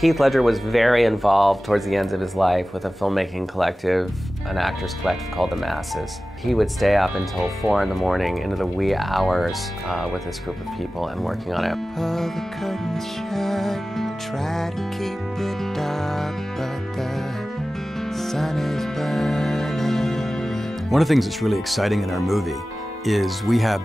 Heath Ledger was very involved towards the ends of his life with a filmmaking collective, an actors collective called The Masses. He would stay up until four in the morning into the wee hours uh, with this group of people and working on it. Pull the curtains shut, try to keep it dark, but the sun is burning. One of the things that's really exciting in our movie is we have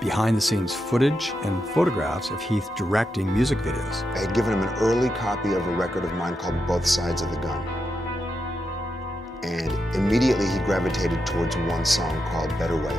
behind the scenes footage and photographs of Heath directing music videos. I had given him an early copy of a record of mine called Both Sides of the Gun. And immediately he gravitated towards one song called Better Way.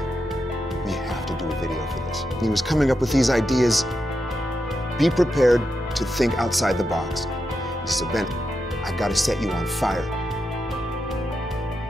We have to do a video for this. And he was coming up with these ideas. Be prepared to think outside the box. He said, Ben, I gotta set you on fire.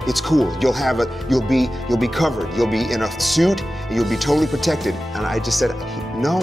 It's cool. You'll have a, you'll be, you'll be covered. You'll be in a suit. You'll be totally protected. And I just said, no.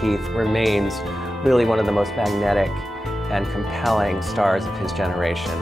Heath remains really one of the most magnetic and compelling stars of his generation.